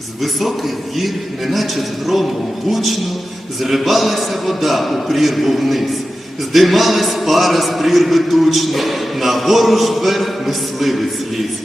З високих гір, неначе з громом гучно, зривалася вода у прірву вниз, здималась пара з прірви тучно, нагору ж вверх мисливець ліз.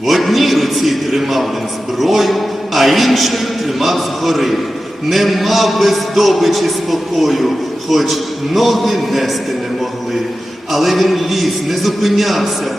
В одній руці тримав він зброю, а іншою тримав згори. Не мав без здобичі спокою, хоч ноги нести не могли. Але він ліз, не зупинявся,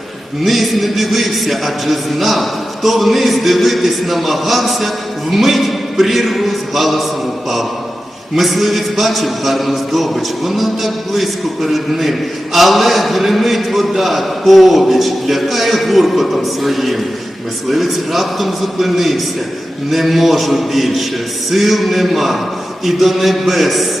вниз не дивився, адже знав, хто вниз дивитись намагався, вмить прірву з галасом упав. Мисливець бачив гарну здобич, вона так близько перед ним, але гримить вода побіч, лякає гуркотом своїм. Мисливець раптом зупинився, не можу більше, сил нема, і до небес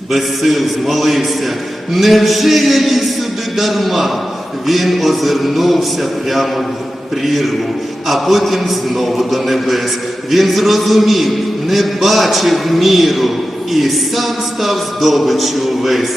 без сил змолився. Невже я ліз сюди дарма? Він озирнувся прямо в прірву, а потім знову до небес. Він зрозумів, не бачив міру, і сам став здобиччю увесь.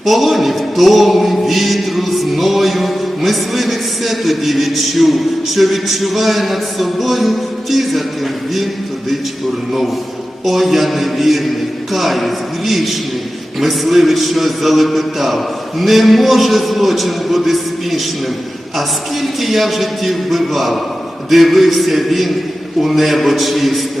В полоні втоми, вітру, зною, мисливець все тоді відчув, що відчуває над собою, ті за тим він туди чкурнув. О, я невірний, каюсь, грішний. Мисливець щось залепетав. Не може злочин бути смішним. А скільки я в житті вбивав, дивився він у небо чисто,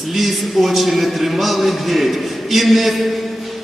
сліз очі не тримали геть, і не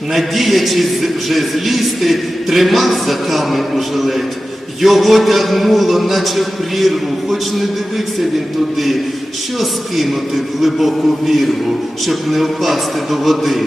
надіячись вже злізти, тримав за камень у жилет. Його тягнуло, наче в прірву, хоч не дивився він туди, що скинути в глибоку вірву, щоб не впасти до води.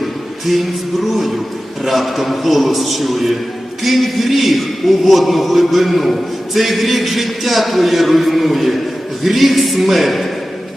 Кинь зброю, раптом голос чує. Кинь гріх у водну глибину, цей гріх життя твоє руйнує, гріх смерть,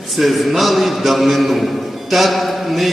це знали й давнину. Та, не,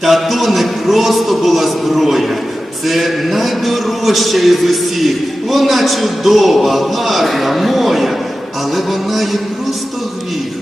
та то не просто була зброя, це найдорожча із усіх. Вона чудова, гарна, моя, але вона є просто гріх.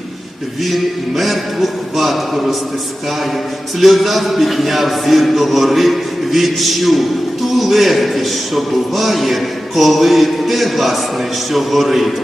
Він мертву хватку розтискає, в сльозах підняв зір до гори, відчув ту легкість, що буває, коли те гасне, що горить.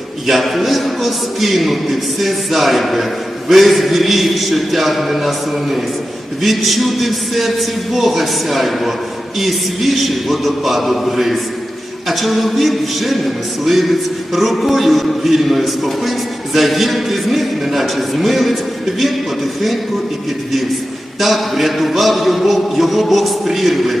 Як легко скинути все зайве, весь гріх, що тягне нас униз, відчути в серці Бога сяйво і свіжий водопаду бриз. А чоловік вже не мисливець, рукою вільною схопився, за гілки з них, неначе змилець, він потихеньку і підвівсь. Так врятував його, його Бог з прірви.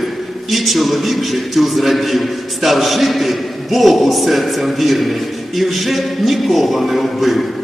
І чоловік життю зрадів, став жити Богу серцем вірний і вже нікого не вбив.